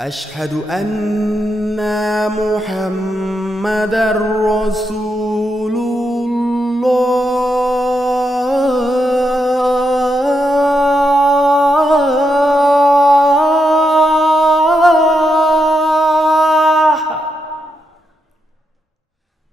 أشهد أن محمد رسول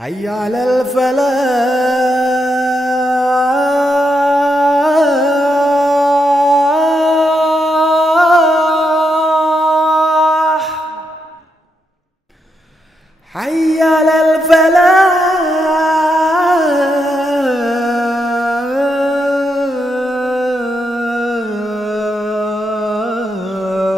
حي على الفلاح. حي على الفلاح.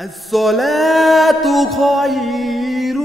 الصلاة خير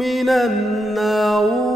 من النوم.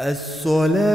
الصلاة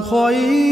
خير